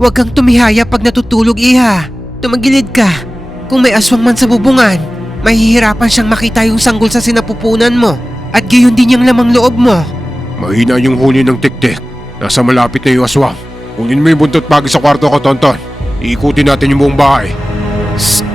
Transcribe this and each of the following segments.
Huwag kang tumihaya pag natutulog, Iha. Tumagilid ka. Kung may aswang man sa bubungan, mahihirapan siyang makita yung sanggol sa sinapupunan mo. At gayon din yung lamang loob mo. Mahina yung huli ng tiktik. Nasa malapit na yung aswang. Kunin mo yung buntot pagi sa kwarto ko, Tonton. Iikutin natin yung buong bahay. Stay.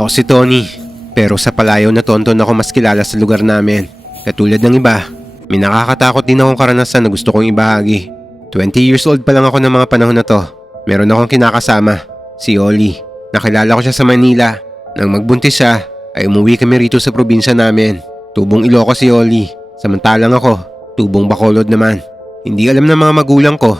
Ako si Tony, pero sa palayaw na tonton ako mas kilala sa lugar namin. Katulad ng iba, may nakakatakot din akong karanasan na gusto kong ibahagi. 20 years old pa lang ako ng mga panahon na to. Meron akong kinakasama, si Oli. Nakilala ko siya sa Manila. Nang magbuntis siya, ay umuwi kami rito sa probinsya namin. Tubong Ilocos si Oli. Samantalang ako, tubong Bacolod naman. Hindi alam ng mga magulang ko.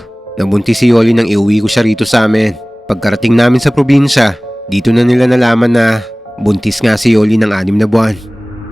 Nabuntis si Oli nang iuwi ko siya rito sa amin. Pagkarating namin sa probinsya, dito na nila nalaman na buntis nga si Yoli ng anim na buwan.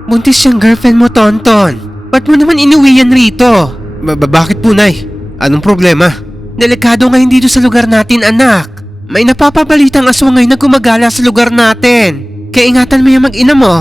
Buntis siyang girlfriend mo, Tonton. Ba't mo naman inuwi yan rito? Ba- ba- bakit po, Nay? Anong problema? Delikado ngayon dito sa lugar natin, anak. May napapabalitang aswang ngayon na gumagala sa lugar natin. Kaya ingatan mo yung mag-ina mo.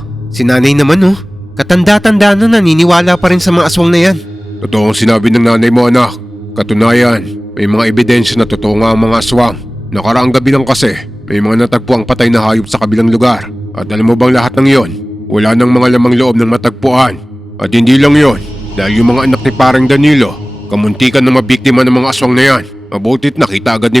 Si nanay naman, oh. Katanda-tanda na naniniwala pa rin sa mga aswang na yan. Totoo ang sinabi ng nanay mo, anak. Katunayan, may mga ebidensya na totoo nga ang mga aswang. Nakaraang gabi lang kasi, may mga natagpo ang patay na hayop sa kabilang lugar. At alam mo bang lahat ng yon? Wala nang mga lamang loob ng matagpuan. At hindi lang yon, dahil yung mga anak ni pareng Danilo, kamuntikan na mabiktima ng mga aswang na yan. Mabutit nakita agad ni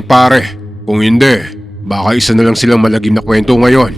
pare. Kung hindi, baka isa na lang silang malagim na kwento ngayon.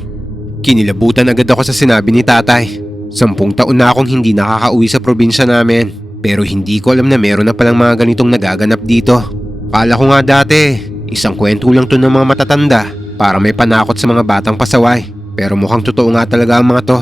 Kinilabutan agad ako sa sinabi ni tatay. Sampung taon na akong hindi nakakauwi sa probinsya namin. Pero hindi ko alam na meron na palang mga ganitong nagaganap dito. Kala ko nga dati, isang kwento lang to ng mga matatanda para may panakot sa mga batang pasaway. Pero mukhang totoo nga talaga ang mga to.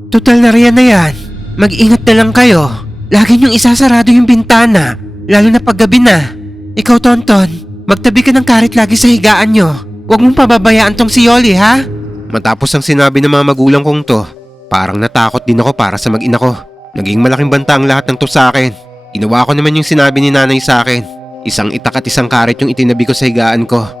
Total na riyan na yan. Mag-ingat na lang kayo. Lagi niyong isasarado yung bintana. Lalo na paggabi na. Ikaw, Tonton, magtabi ka ng karit lagi sa higaan niyo. Huwag mong pababayaan tong si Yoli, ha? Matapos ang sinabi ng mga magulang kong to, parang natakot din ako para sa mag-ina ko. Naging malaking banta ang lahat ng to sa akin. Ginawa ko naman yung sinabi ni nanay sa akin. Isang itak at isang karit yung itinabi ko sa higaan ko.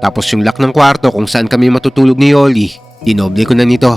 Tapos yung lock ng kwarto kung saan kami matutulog ni Yoli, dinoble ko na nito.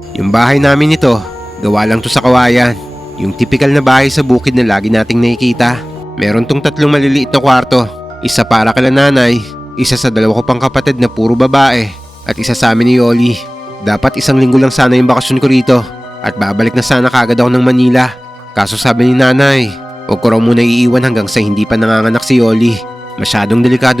Yung bahay namin nito, gawa lang to sa kawayan. Yung typical na bahay sa bukid na lagi nating nakikita. Meron tong tatlong maliliit na kwarto. Isa para kala nanay, isa sa dalawa ko pang kapatid na puro babae, at isa sa amin ni Yoli. Dapat isang linggo lang sana yung bakasyon ko rito at babalik na sana kagad ako ng Manila. Kaso sabi ni nanay, huwag ko raw muna iiwan hanggang sa hindi pa nanganganak si Yoli. Masyadong delikado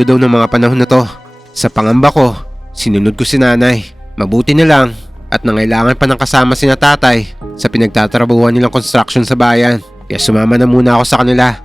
daw ng mga panahon na to. Sa pangamba ko, sinunod ko si nanay. Mabuti na lang at nangailangan pa ng kasama si tatay sa pinagtatrabuhan nilang construction sa bayan. Kaya sumama na muna ako sa kanila.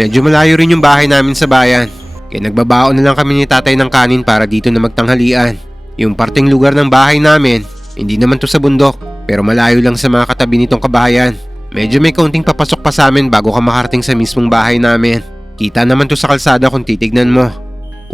Medyo malayo rin yung bahay namin sa bayan. Kaya nagbabaon na lang kami ni tatay ng kanin para dito na magtanghalian. Yung parting lugar ng bahay namin, hindi naman to sa bundok, pero malayo lang sa mga katabi nitong kabahayan. Medyo may kaunting papasok pa sa amin bago ka makarating sa mismong bahay namin. Kita naman to sa kalsada kung titignan mo.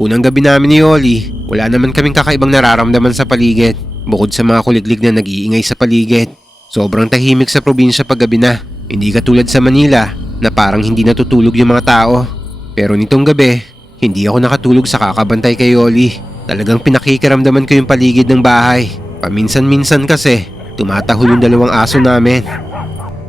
Unang gabi namin ni Oli, wala naman kaming kakaibang nararamdaman sa paligid. Bukod sa mga kuliglig na nag-iingay sa paligid. Sobrang tahimik sa probinsya pag gabi na. Hindi katulad sa Manila na parang hindi natutulog yung mga tao. Pero nitong gabi, hindi ako nakatulog sa kakabantay kay Oli. Talagang pinakikiramdaman ko yung paligid ng bahay. Paminsan-minsan kasi, tumatahol yung dalawang aso namin.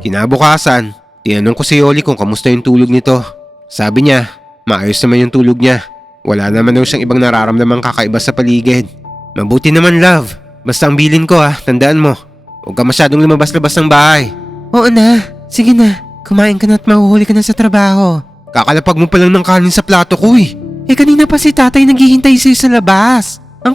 Kinabukasan, tinanong ko si Oli kung kamusta yung tulog nito. Sabi niya, maayos naman yung tulog niya. Wala naman daw siyang ibang nararamdaman kakaiba sa paligid. Mabuti naman love. Basta ang bilin ko ah, tandaan mo. Huwag ka masyadong lumabas-labas ng bahay. Oo na. Sige na. Kumain ka na at mahuhuli ka na sa trabaho. Kakalapag mo pa lang ng kanin sa plato ko eh. Eh kanina pa si tatay naghihintay sa'yo sa labas. Ang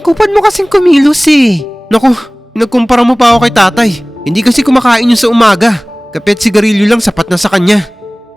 kupad mo kasing kumilos eh. Naku, nagkumpara mo pa ako kay tatay. Hindi kasi kumakain yun sa umaga. Kapit sigarilyo lang sapat na sa kanya.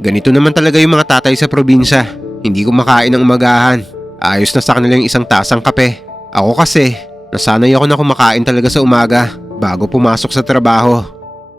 Ganito naman talaga yung mga tatay sa probinsya. Hindi kumakain ng umagahan. Ayos na sa kanila yung isang tasang kape. Ako kasi, nasanay ako na kumakain talaga sa umaga bago pumasok sa trabaho.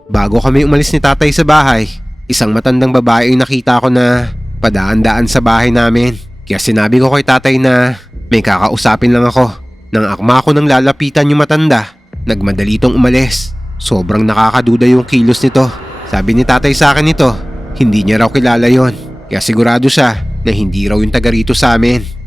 Bago kami umalis ni tatay sa bahay, isang matandang babae yung nakita ko na padaan-daan sa bahay namin. Kaya sinabi ko kay tatay na may kakausapin lang ako. Nang akma ko nang lalapitan yung matanda, nagmadali tong umalis. Sobrang nakakaduda yung kilos nito. Sabi ni tatay sa akin nito, hindi niya raw kilala yon. Kaya sigurado siya na hindi raw yung taga rito sa amin.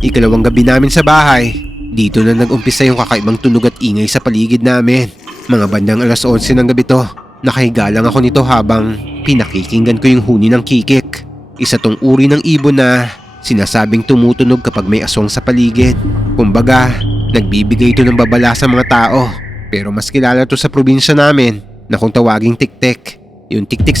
Ikalawang gabi namin sa bahay, Dito na nag-umpisa yung kakaibang tunog at ingay sa paligid namin. Mga bandang alas 11 ng gabi to. Nakahiga lang ako nito habang pinakikinggan ko yung huni ng kikik. Isa tong uri ng ibon na sinasabing tumutunog kapag may aswang sa paligid. Kumbaga, nagbibigay ito ng babala sa mga tao. Pero mas kilala to sa probinsya namin na kung tawaging tiktik. Yung tiktik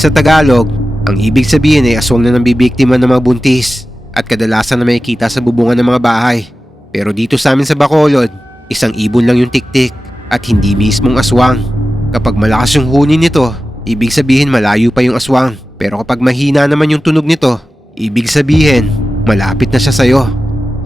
sa Tagalog, ang ibig sabihin ay aswang na nambibiktima ng mga buntis at kadalasan na makikita sa bubungan ng mga bahay. Pero dito sa amin sa Bacolod, isang ibon lang yung tiktik at hindi mismong aswang. Kapag malakas yung huni nito, ibig sabihin malayo pa yung aswang. Pero kapag mahina naman yung tunog nito, ibig sabihin malapit na siya sa'yo.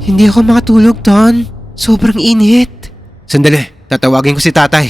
Hindi ako makatulog, Ton. Sobrang init. Sandali, tatawagin ko si tatay.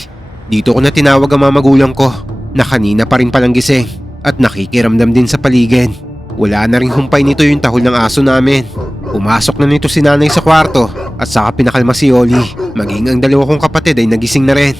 Dito ko na tinawag ang mga magulang ko na kanina pa rin palang gising at nakikiramdam din sa paligid. Wala na rin humpay nito yung tahol ng aso namin. Pumasok na nito si nanay sa kwarto at saka pinakalma si Oli. Maging ang dalawa kong kapatid ay nagising na rin.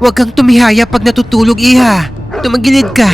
Huwag kang tumihaya pag natutulog, Iha. Tumagilid ka.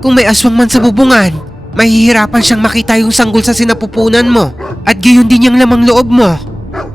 Kung may aswang man sa bubungan, mahihirapan siyang makita yung sanggol sa sinapupunan mo at gayon din yung lamang loob mo.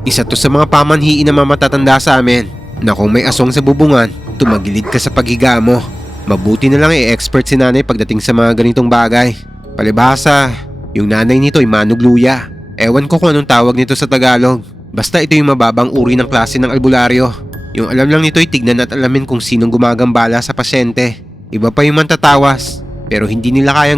Isa to sa mga pamanhiin na mamatatanda sa amin na kung may aswang sa bubungan, tumagilid ka sa paghiga mo. Mabuti na lang i-expert si nanay pagdating sa mga ganitong bagay. Palibhasa, yung nanay nito ay manugluya. Ewan ko kung anong tawag nito sa Tagalog. Basta ito yung mababang uri ng klase ng albularyo. Yung alam lang nito ay tignan at alamin kung sinong gumagambala sa pasyente. Iba pa yung mantatawas. Pero hindi nila kayang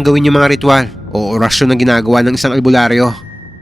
gawin yung mga ritual o orasyon na ginagawa ng isang albularyo.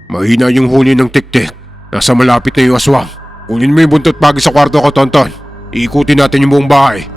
Mahina yung huni ng tiktik. Nasa malapit na yung aswang. Kunin mo yung buntot pagi sa kwarto ko, Tonton. Iikutin natin yung buong bahay.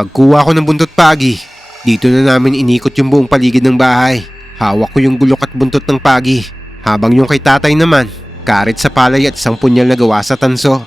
Pagkuha ko ng buntot pagi, dito na namin inikot yung buong paligid ng bahay. Hawak ko yung gulok at buntot ng pagi. Habang yung kay tatay naman, karit sa palay at isang punyal na gawa sa tanso.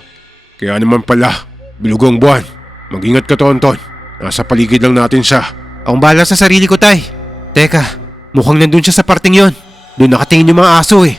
Kaya naman pala, bilugang buwan. Mag-ingat ka, Tonton. Nasa paligid lang natin siya. Akong bahala sa sarili ko, tay. Teka, mukhang nandun siya sa parting yon. Doon nakatingin yung mga aso eh.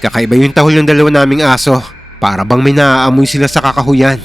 Kakaiba yung tahol ng dalawa naming aso. Para bang may naaamoy sila sa kakahuyan.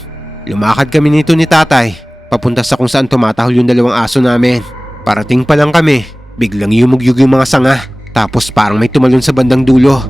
Lumakad kami nito ni tatay. Papunta sa kung saan tumatahol yung dalawang aso namin. Parating pa lang kami, biglang yumugyug yung mga sanga. Tapos parang may tumalon sa bandang dulo.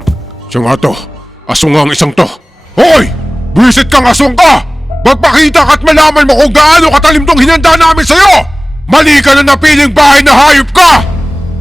Siya nga to. Asong nga ang isang to. Hoy! Buisit kang asong ka! Magpakita ka at malaman mo kung gaano katalim tong hinanda namin sa'yo! Mali ka na napiling bahay na hayop ka!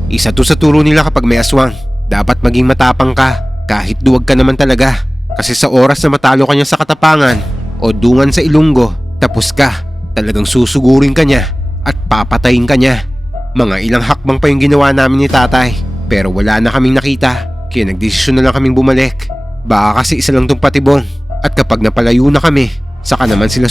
Isa to sa turo nila kapag may aswang. Dapat maging matapang ka, kahit duwag ka naman talaga. Kasi sa oras na matalo ka niya sa katapangan o dungan sa ilunggo, tapos ka. Talagang susugurin ka niya at papatayin ka niya. Mga ilang hakbang pa yung ginawa namin ni tatay. Pero wala na kaming nakita, kaya nagdesisyon na lang kaming bumalik. Baka kasi isa lang tong patibong. At kapag napalayo na kami, saka naman sila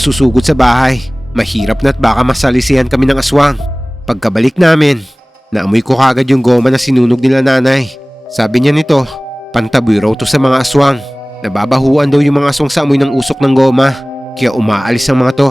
susugod sa bahay. Mahirap na't baka masalisihan kami ng aswang. Pagkabalik namin, naamoy ko kagad yung goma na sinunog nila nanay. Sabi niya nito, pantaboy raw to sa mga aswang. Nababahuan daw yung mga aswang sa amoy ng usok ng goma. Kaya umaalis ang mga to.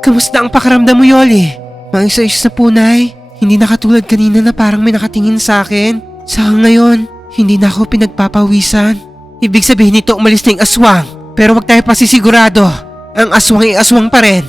Kamusta ang pakiramdam mo, Yoli? Maayos-ayos na punay. Hindi na katulad kanina na parang may nakatingin sa akin. Sa ngayon, hindi na ako pinagpapawisan. Ibig sabihin nito umalis na yung aswang. Pero wag tayo pasisigurado. Ang aswang ay aswang pa rin.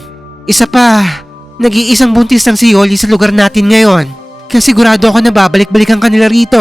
Isa pa, nag-iisang buntis lang si Yoli sa lugar natin ngayon. Kaya sigurado ako na babalik-balikan kanila rito.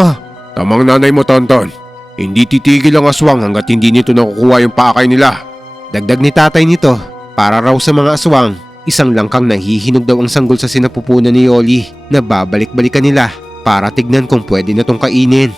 Tamang nanay mo, Tonton. Hindi titigil ang aswang hanggat hindi nito nakukuha yung pakay nila. Dagdag ni tatay nito, para raw sa mga aswang, isang langkang nahihinog daw ang sanggol sa sinapupunan ni Yoli na babalik-balikan nila para tignan kung pwede na tong kainin.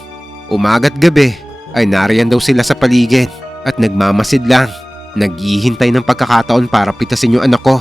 Umaga't gabi ay nariyan daw sila sa paligid at nagmamasid lang. Naghihintay ng pagkakataon para pitasin yung anak ko.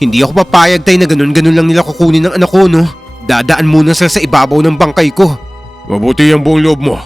Hindi ako papayag tay na ganun-ganun lang nila kukunin ng anak ko no. Dadaan muna sila sa ibabaw ng bangkay ko. Mabuti ang buong loob mo.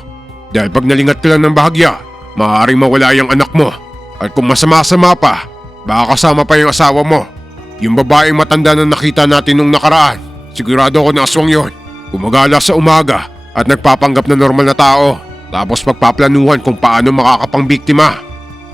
Dahil pag nalingat ka lang ng bahagya, maaaring mawala yung anak mo. At kung masama-sama pa, baka kasama pa yung asawa mo. Yung babaeng matanda na nakita natin nung nakaraan, sigurado ako na aswang yon. Gumagala sa umaga at nagpapanggap na normal na tao. Tapos pagpaplanuhan kung paano makakapangbiktima.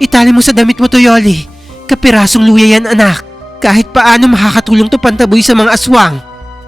Itali mo sa damit mo to, Yoli. Kapirasong luya yan, anak. Kahit paano makakatulong to pantaboy sa mga aswang.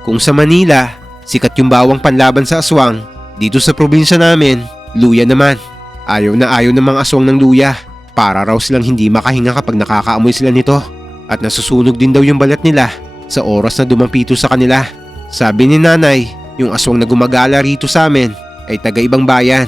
Kung sa Manila, sikat yung bawang panlaban sa aswang, dito sa probinsya namin, luya naman. Ayaw na ayaw ng mga aswang ng luya. Para raw silang hindi makahinga kapag nakakaamoy sila nito. At nasusunog din daw yung balat nila sa oras na dumampito sa kanila. Sabi ni nanay, yung aswang na gumagala rito sa amin ay taga ibang bayan.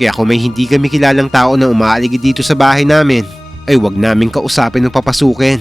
Kaya kung may hindi kami kilalang tao na umaaligid dito sa bahay namin, ay wag namin kausapin ng papasukin.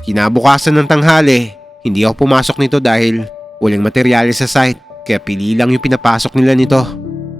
Kinabukasan ng tanghali, hindi ako pumasok nito dahil walang materyales sa site kaya pili lang yung pinapasok nila nito.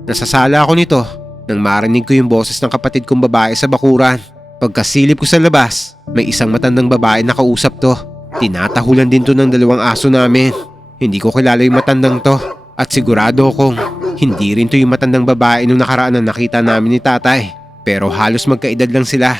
Nasasala ako nito nang marinig ko yung boses ng kapatid kong babae sa bakuran. Pagkasilip ko sa labas, may isang matandang babae na kausap to. Tinatahulan din to ng dalawang aso namin. Hindi ko kilala yung matandang to at sigurado akong hindi rin to yung matandang babae nung nakaraan na nakita namin ni tatay. Pero halos magkaedad lang sila.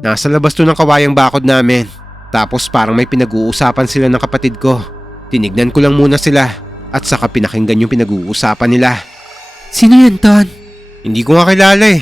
Nasa labas to ng kawayang bakod namin. Tapos parang may pinag-uusapan sila ng kapatid ko. Tinignan ko lang muna sila at saka pinakinggan yung pinag-uusapan nila. Sino yan, Ton? Hindi ko nga kilala eh.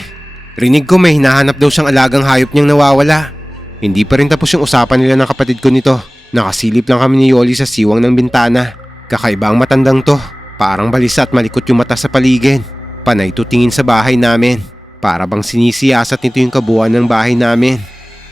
Rinig ko may hinahanap daw siyang alagang hayop niyang nawawala. Hindi pa rin tapos yung usapan nila ng kapatid ko nito. Nakasilip lang kami ni Yoli sa siwang ng bintana. Kakaiba ang matandang to. Parang balisa at malikot yung mata sa paligid. Panay to tingin sa bahay namin. Para bang sinisiyasat nito yung kabuuan ng bahay namin.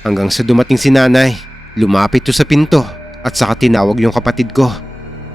Hanggang sa dumating si nanay, lumapit to sa pinto at saka tinawag yung kapatid ko.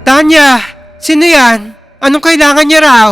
Tanya! Sino yan? Anong kailangan niya raw?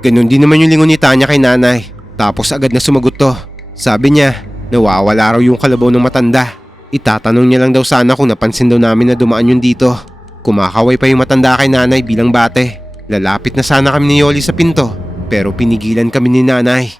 Ganon din naman yung lingon ni Tanya kay nanay. Tapos agad na sumagot to. Sabi niya, nawawala raw yung kalabaw ng matanda. Itatanong niya lang daw sana kung napansin daw namin na dumaan yun dito. Kumakaway pa yung matanda kay nanay bilang bate. Lalapit na sana kami ni Yoli sa pinto. Pero pinigilan kami ni nanay.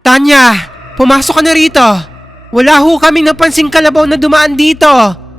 Tanya! Pumasok ka na rito! Wala ho kaming napansing kalabaw na dumaan dito!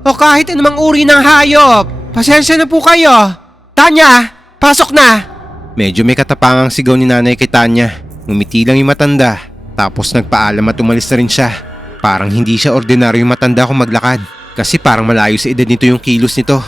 O kahit anumang uri ng hayop! Pasensya na po kayo! Tanya! Pasok na! Medyo may katapangang sigaw ni nanay kay Tanya. Ngumiti lang yung matanda. Tapos nagpaalam at umalis na rin siya. Parang hindi siya ordinaryo yung matanda kung maglakad. Kasi parang malayo sa edad nito yung kilos nito.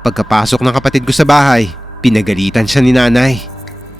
Pagkapasok ng kapatid ko sa bahay, pinagalitan siya ni nanay.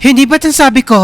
Hindi ba't ang sabi ko?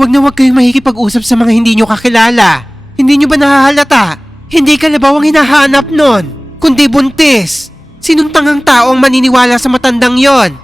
Huwag na huwag kayong makikipag-usap sa mga hindi nyo kakilala. Hindi nyo ba nahahalata? Hindi kalabaw ang hinahanap nun, kundi buntis. Sinong tangang tao ang maniniwala sa matandang yon?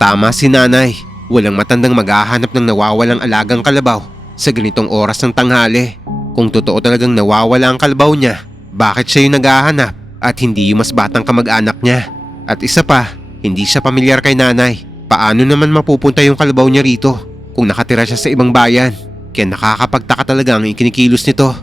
Tama si nanay. Walang matandang maghahanap ng nawawalang alagang kalabaw sa ganitong oras ng tanghali. Kung totoo talagang nawawala ang kalabaw niya, bakit siya yung naghahanap at hindi yung mas batang kamag-anak niya? At isa pa, hindi siya pamilyar kay nanay. Paano naman mapupunta yung kalabaw niya rito kung nakatira siya sa ibang bayan? Kaya nakakapagtaka talaga ang ikinikilos nito.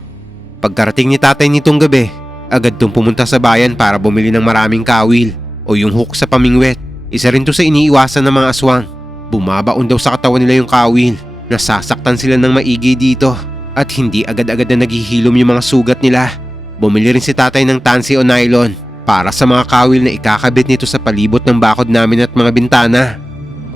Pagkarating ni tatay nitong gabi, agad tong pumunta sa bayan para bumili ng maraming kawil o yung hook sa pamingwet. Isa rin to sa iniiwasan ng mga aswang. Bumabaon daw sa katawan nila yung kawil. Nasasaktan sila ng maigi dito at hindi agad-agad na naghihilom yung mga sugat nila. Bumili rin si tatay ng tansi o nylon para sa mga kawil na ikakabit nito sa palibot ng bakod namin at mga bintana.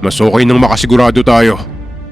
Mas okay nang makasigurado tayo.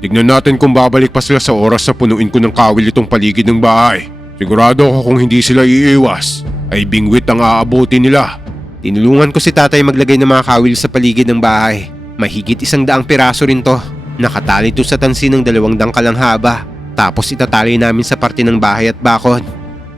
Tignan natin kung babalik pa sila sa oras sa punuin ko ng kawil itong paligid ng bahay. Sigurado ako kung hindi sila iiwas, ay bingwit ang aabuti nila. Tinulungan ko si tatay maglagay ng mga kawil sa paligid ng bahay. Mahigit isang daang piraso rin to. Nakatali to sa tansi ng dalawang dangkalang haba. Tapos itatali namin sa parte ng bahay at bakod.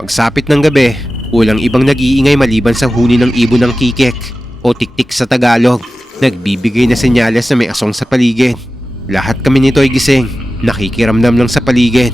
Pagsapit ng gabi, walang ibang nag-iingay maliban sa huni ng ibon ng kikek o tiktik sa Tagalog. Nagbibigay na senyales na may asong sa paligid. Lahat kami nito ay gising. Nakikiramdam lang sa paligid.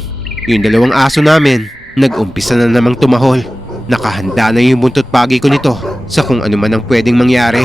Yung dalawang aso namin, nag-umpisa na namang tumahol. Nakahanda na yung buntot pagi ko nito sa kung ano man ang pwedeng mangyari.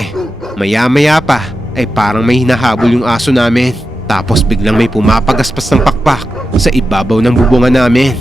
Maya-maya pa ay parang may hinahabol yung aso namin. Tapos biglang may pumapagaspas ng pakpak sa ibabaw ng bubungan namin.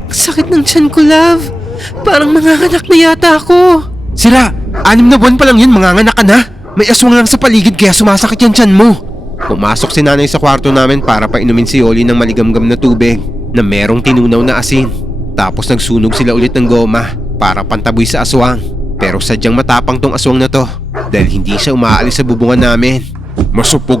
Sakit ng tiyan ko, love. Parang manganganak na yata ako. Sira, anim na buwan pa lang yun, manganganak ka na. May aswang lang sa paligid kaya sumasakit yung tiyan mo. Pumasok si nanay sa kwarto namin para painumin si Yoli ng maligamgam na tubig na merong tinunaw na asin. Tapos nagsunog sila ulit ng goma para pantaboy sa aswang. Pero sadyang matapang tong aswang na to dahil hindi siya umaalis sa bubungan namin. Masupog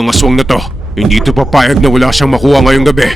ang aswang na to. Hindi ito papayag na wala siyang makuha ngayong gabi.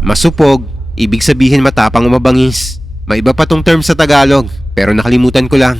Masupog, ibig sabihin matapang o mabangis. May iba pa tong term sa Tagalog, pero nakalimutan ko lang.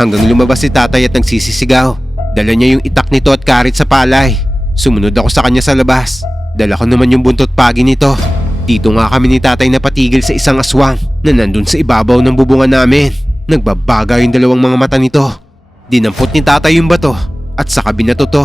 Hanggang lumabas si tatay at nagsisisigaw. Dala niya yung itak nito at karit sa palay. Sumunod ako sa kanya sa labas. Dala ko naman yung buntot pagi nito. Dito nga kami ni tatay napatigil sa isang aswang na nandun sa ibabaw ng bubungan namin. Nagbabaga yung dalawang mga mata nito. Dinampot ni tatay yung bato at saka binato to.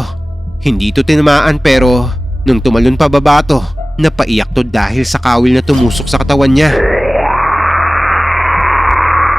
Hindi to tinamaan pero nung tumalon pa baba to, napaiyak to dahil sa kawil na tumusok sa katawan niya.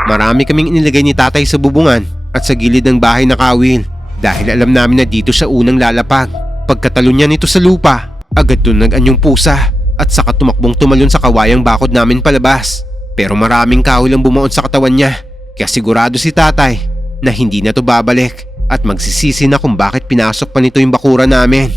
Marami kaming inilagay ni tatay sa bubungan at sa gilid ng bahay na kawil dahil alam namin na dito siya unang lalapag. Pagkatalo niya nito sa lupa, agad doon nag-anyong pusa at saka tumakbong tumalon sa kawayang bakod namin palabas. Pero maraming kawil ang bumaon sa katawan niya Kaya sigurado si tatay na hindi na to babalik at magsisisi na kung bakit pinasok pa nito yung bakura namin.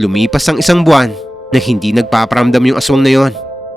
Lumipas ang isang buwan na hindi nagpaparamdam yung aswang na yon.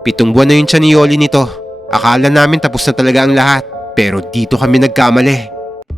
Pitong buwan na yung tiyan ni Yoli nito. Akala namin tapos na talaga ang lahat. Pero dito kami nagkamali.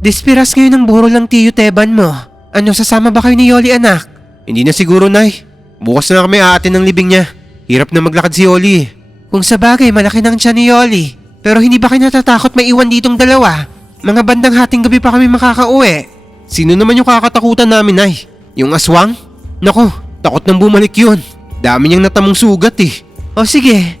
Dispiras ngayon ng buro lang tiyo Teban mo. Ano, sasama ba kayo ni Yoli anak? Hindi na siguro, Nay. Bukas na kami aatin ng libing niya. Hirap na maglakad si Yoli. Kung sa bagay, malaki ng tiyan ni Yoli. Pero hindi ba kayo natatakot maiwan ditong dalawa? Mga bandang hating gabi pa kami makakauwi. Sino naman yung kakatakutan namin, Nay? Yung aswang? Nako, takot nang bumalik yun. Dami niyang natamong sugat eh. O sige,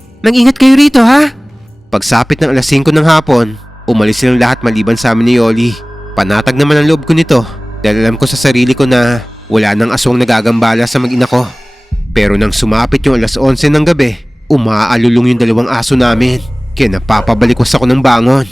mag-ingat kayo rito ha. Pagsapit ng alas 5 ng hapon, umalis silang lahat maliban sa amin ni Yoli. Panatag naman ang loob ko nito dahil alam ko sa sarili ko na wala nang aswang nagagambala sa mag-ina ko. Pero nang sumapit yung alas 11 ng gabi, umaalulong yung dalawang aso namin. Kaya napapabalikos ako ng bangon.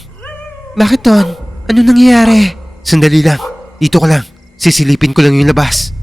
Bakit Ton? Ano nangyayari? Sandali lang, dito ka lang. Sisilipin ko lang yung labas.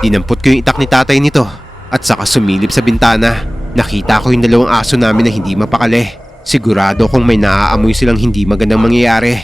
Dinampot ko yung itak ni tatay nito at saka sumilip sa bintana. Nakita ko yung dalawang aso namin na hindi mapakali. Sigurado kong may naaamoy silang hindi magandang mangyayari.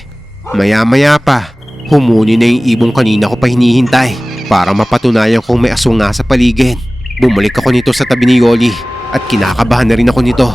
Maya-maya pa, humuni na yung ibong kanina ko pa hinihintay para mapatunayan kong may aswang nga sa paligid. Bumalik ako nito sa tabi ni Yoli at kinakabahan na rin ako nito.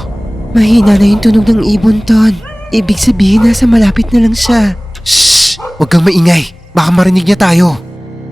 Mahina na yung tunog ng ibon, Ton. Ibig sabihin nasa malapit na lang siya. Shh! Huwag kang maingay. Baka marinig niya tayo.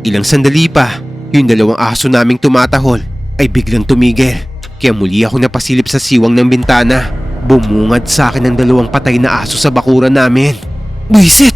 Ilang sandali pa, yung dalawang aso naming tumatahol ay biglang tumigil. Kaya muli ako napasilip sa siwang ng bintana. Bumungad sa akin ang dalawang patay na aso sa bakuran namin. Buisit!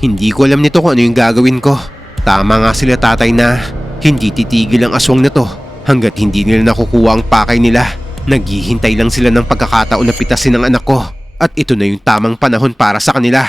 Hindi ko alam nito kung ano yung gagawin ko. Tama nga sila tatay na hindi titigil ang aswang na to hanggat hindi nila nakukuha ang pakay nila. Naghihintay lang sila ng pagkakataon na pitasin ang anak ko. At ito na yung tamang panahon para sa kanila.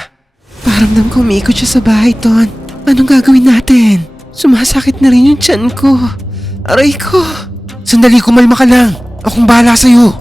Paramdam ko umiikot siya sa bahay, Ton. Anong gagawin natin? Sumasakit na rin yung tiyan ko. Aray ko. Sandali, kumalma ka lang. Akong bahala sa'yo.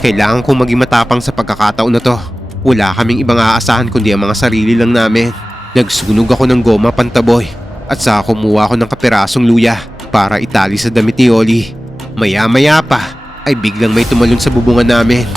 Kailangan kong maging matapang sa pagkakataon na to. Wala kaming ibang aasahan kundi ang mga sarili lang namin. Nagsunog ako ng goma pantaboy at saka kumuha ako ng kapirasong luya para itali sa damit ni Oli. Maya-maya pa ay biglang may tumalon sa bubungan namin.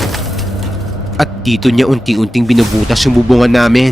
At dito niya unti-unting binubutas yung bubungan namin.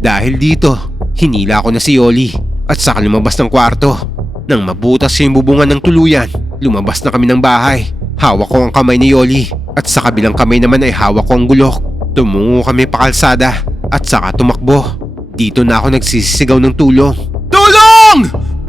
Dahil dito, hinila ko na si Oli at saka lumabas ng kwarto. Nang mabutas yung bubungan ng tuluyan, lumabas na kami ng bahay. Hawak ko ang kamay ni Yoli at sa kabilang kamay naman ay hawak ko ang gulok. Tumungo kami pa kalsada at saka tumakbo. Dito na ako nagsisigaw ng tulong. Tulong!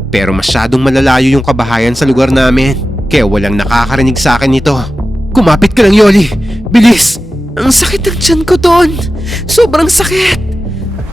Pero masyadong malalayo yung kabahayan sa lugar namin. Kaya walang nakakarinig sa akin nito. Kumapit ka lang Yoli! Bilis! Ang sakit ng tiyan ko, Ton. Sobrang sakit.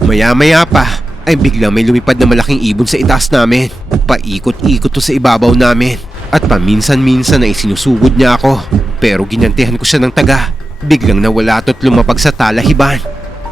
Maya-maya pa ay biglang may lumipad na malaking ibon sa itaas namin. Paikot-ikot to sa ibabaw namin. At paminsan-minsan ay sinusugod niya ako. Pero ginantihan ko siya ng taga. Biglang nawala to't lumapag sa talahiban.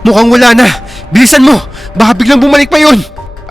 Mukhang wala na! Bilisan mo! Baka biglang bumalik pa yun!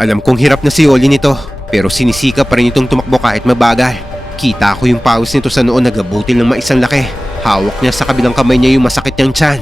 Alam kong hirap na si Oli nito. Pero sinisika pa rin itong tumakbo kahit mabagal. Kita ko yung pawis nito sa noon nagabutil ng maisang laki. Hawak niya sa kabilang kamay niya yung masakit niyang tiyan.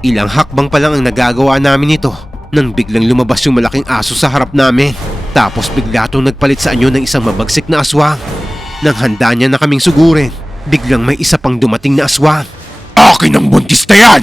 Ilang hakbang pa lang ang nagagawa namin ito nang biglang lumabas yung malaking aso sa harap namin. Tapos bigla itong nagpalit sa anyo ng isang mabagsik na aswang. Nang handa niya na kaming sugurin, biglang may isa pang dumating na aswang. Akin ang buntis na yan!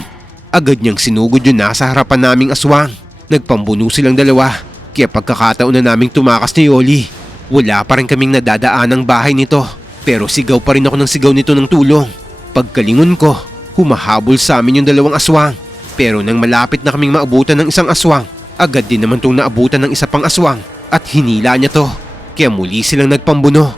Agad niyang sinugod yun nasa harapan naming aswang. Nagpambuno silang dalawa. Kaya pagkakataon na naming tumakas ni Yoli, wala pa rin kaming nadadaan ng bahay nito. Pero sigaw pa rin ako ng sigaw nito ng tulong. Pagkalingon ko, humahabol sa amin yung dalawang aswang. Pero nang malapit na kaming maabutan ng isang aswang, agad din naman itong naabutan ng isa pang aswang at hinila niya to. Kaya muli silang nagpambuno.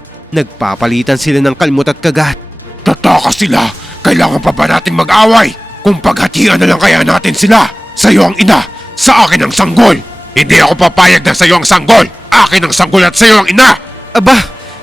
Nagpapalitan sila ng kalmot at kagat. Tataka sila! Kailangan pa ba nating mag-away? Kung paghatian na lang kaya natin sila! Sa'yo ang ina! Sa akin ang sanggol! Hindi ako papayag na sa'yo ang sanggol! Akin ang sanggol at sa'yo ang ina! Aba,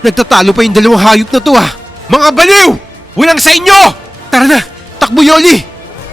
nagtatalo pa yung dalawang hayop na to ah. Mga baliw! Walang sa inyo! Tara na, takbo Yoli!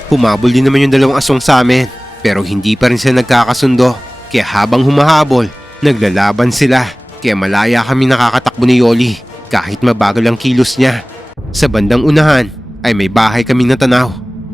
Humabol din naman yung dalawang aswang sa amin. Pero hindi pa rin sila nagkakasundo. Kaya habang humahabol, naglalaban sila. Kaya malaya kami nakakatakbo ni Yoli kahit mabagal ang kilos niya. Sa bandang unahan ay may bahay kaming natanaw.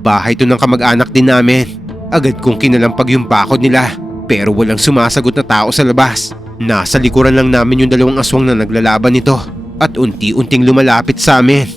Bahay to ng kamag-anak din namin. Agad kong kinalampag yung bakod nila pero walang sumasagot na tao sa labas. Nasa likuran lang namin yung dalawang aswang na naglalaban nito at unti-unting lumalapit sa amin.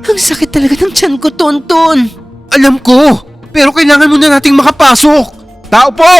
Ang sakit talaga ng tiyan ko, Tonton. Alam ko! Pero kailangan muna nating makapasok! Tao po!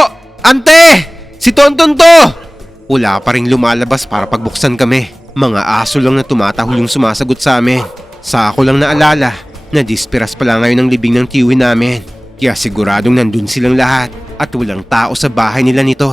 Ante! Si Tonton to! Wala pa rin lumalabas para pagbuksan kami. Mga aso lang na tumatahol yung sumasagot sa amin. Sa ako lang naalala na disperas pala ngayon ang libing ng tiwi namin. Kaya siguradong nandun silang lahat at walang tao sa bahay nila nito.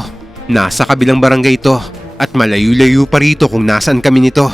Nasa kabilang barangay ito at malayo-layo pa rito kung nasaan kami nito.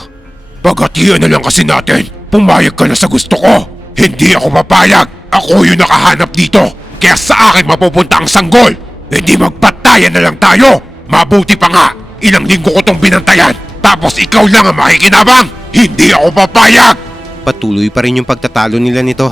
Pagatiyan na lang kasi natin. Pumayag ka na sa gusto ko. Hindi ako papayag. Ako yung nakahanap dito. Kaya sa akin mapupunta ang sanggol. Hindi magpatayan na lang tayo. Mabuti pa nga. Ilang linggo ko tong binantayan. Tapos ikaw lang ang makikinabang. Hindi ako papayag. Patuloy pa rin yung pagtatalo nila nito.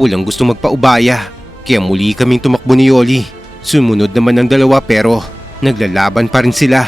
Walang gusto magpaubaya. Kaya muli kaming tumakbo ni Yoli. Sumunod naman ang dalawa pero naglalaban pa rin sila.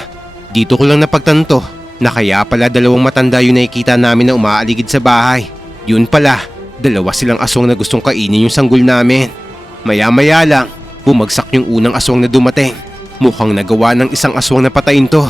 Dito ko lang napagtanto na kaya pala dalawang matanda yung nakikita namin na umaaligid sa bahay. Yun pala, dalawa silang aswang na gustong kainin yung sanggol namin. Maya-maya lang, bumagsak yung unang aswang na dumating. Mukhang nagawa ng isang aswang na patayin to.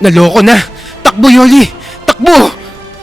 Naloko na! Takbo Yoli! Takbo!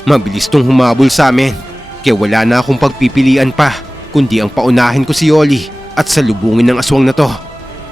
Mabilis tong humabol sa amin. Kaya wala na akong pagpipilian pa, kundi ang paunahin ko si Yoli at salubungin ng aswang na to.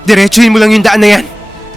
Diretsuhin mo lang yung daan na yan.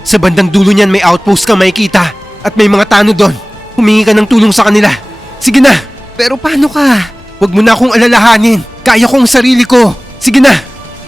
Sa bandang dulo niyan may outpost ka makikita at may mga tanod doon. Humingi ka ng tulong sa kanila. Sige na! Pero paano ka? Huwag mo na akong alalahanin. Kaya kong sarili ko. Sige na!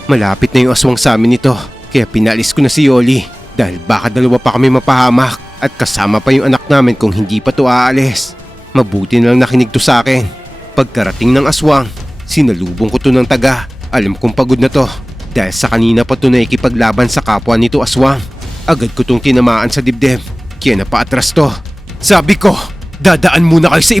Malapit na yung aswang sa amin nito. Kaya pinalis ko na si Yoli dahil baka dalawa pa kami mapahamak at kasama pa yung anak namin kung hindi pa to aalis. Mabuti na lang nakinig to sa akin. Pagkarating ng aswang, sinalubong ko to ng taga. Alam kong pagod na to dahil sa kanina pa to nakikipaglaban sa kapwa nito aswang. Agad ko tong tinamaan sa dibdib kaya napaatras to. Sabi ko, dadaan muna kayo sa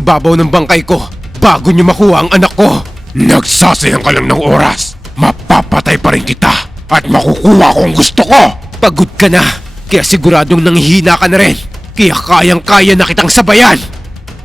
ibabaw ng bangkay ko bago niyo makuha ang anak ko. Nagsasayang ka lang ng oras. Mapapatay pa rin kita. At makukuha ko ang gusto ko. Pagod ka na, kaya siguradong nanghihina ka na rin. Kaya kayang-kaya na kitang sabayan.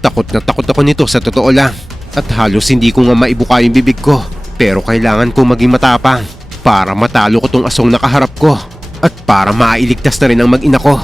Takot na takot ako nito sa totoo lang. At halos hindi ko nga maibuka yung bibig ko. Pero kailangan kong maging matapang para matalo ko tong asong nakaharap ko. At para mailigtas na rin ang mag-ina ko.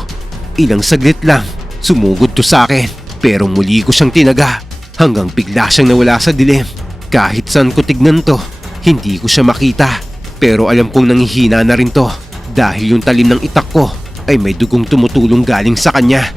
Ilang saglit lang, sumugod to sa akin. Pero muli ko siyang tinaga hanggang bigla siyang nawala sa dilim. Kahit saan ko tignan to, hindi ko siya makita. Pero alam kong nanghihina na rin to dahil yung talim ng itak ko ay may dugong tumutulong galing sa kanya.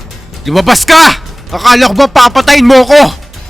Lumabas ka! Akala ko ba papatayin mo ko?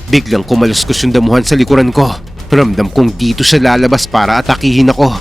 Biglang kumaluskos yung damuhan sa likuran ko. Ramdam kong dito siya lalabas para atakihin ako.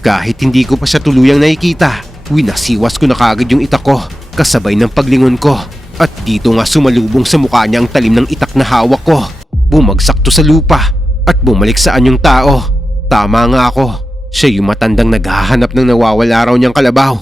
Kahit hindi ko pa siya tuluyang nakikita, winasiwas ko na kagad yung itak ko kasabay ng paglingon ko. At dito nga sumalubong sa mukha niya ang talim ng itak na hawak ko. Bumagsak to sa lupa at bumalik sa anyong tao. Tama nga ako. Siya yung matandang naghahanap ng nawawala raw niyang kalabaw.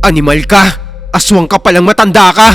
Animal ka! Aswang ka palang matanda ka!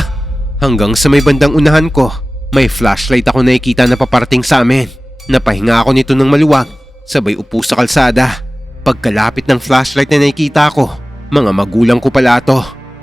Hanggang sa may bandang unahan ko, may flashlight ako nakikita na paparating sa amin. Napahinga ako nito ng maluwag, sabay upo sa kalsada. Pagkalapit ng flashlight na nakikita ko, mga magulang ko pala to.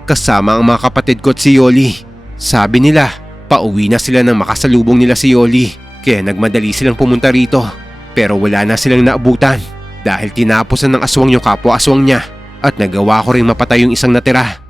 Kasama ang mga kapatid ko at si Yoli. Sabi nila, pauwi na sila nang makasalubong nila si Yoli. Kaya nagmadali silang pumunta rito. Pero wala na silang naabutan dahil tinapusan ng aswang yung kapwa aswang niya at nagawa ko rin mapatay yung isang natira.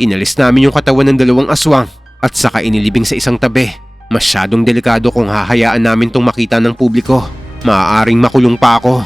Inalis namin yung katawan ng dalawang aswang at saka inilibing sa isang tabi. Masyadong delikado kung hahayaan namin tong makita ng publiko. Maaaring makulong pa ako.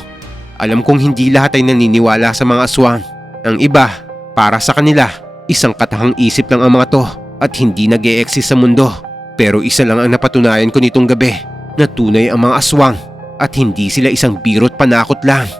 Alam kong hindi lahat ay naniniwala sa mga aswang. Ang iba, para sa kanila, isang katahang isip lang ang mga to at hindi nag exist sa mundo. Pero isa lang ang napatunayan ko nitong gabi na tunay ang mga aswang at hindi sila isang birot panakot lang.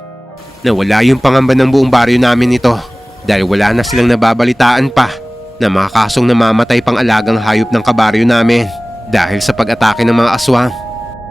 Nawala yung pangamba ng buong baryo namin nito dahil wala na silang nababalitaan pa na mga kasong namamatay pang alagang hayop ng kabaryo namin dahil sa pag-atake ng mga aswang.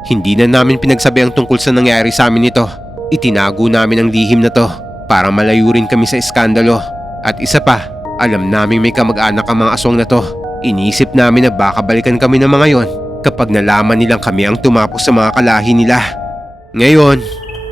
Hindi na namin pinagsabi ang tungkol sa nangyari sa amin nito. Itinago namin ang lihim na to para malayo rin kami sa iskandalo. At isa pa, alam namin may kamag-anak ang mga aswang na to. Inisip namin na baka balikan kami ng mga yon kapag nalaman nilang kami ang tumapos sa mga kalahi nila. Ngayon,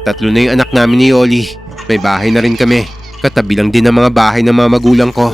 tatlo na yung anak namin ni Yoli. May bahay na rin kami. Katabi lang din ang mga bahay ng mga magulang ko.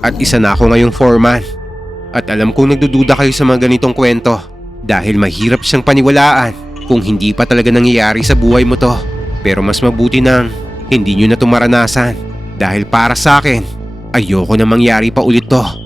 At isa na ako ngayong foreman. At alam kong nagdududa kayo sa mga ganitong kwento. Dahil mahirap siyang paniwalaan kung hindi pa talaga nangyayari sa buhay mo to. Pero mas mabuti nang hindi nyo na ito maranasan. Dahil para sa akin, ayoko na mangyari pa ulit to.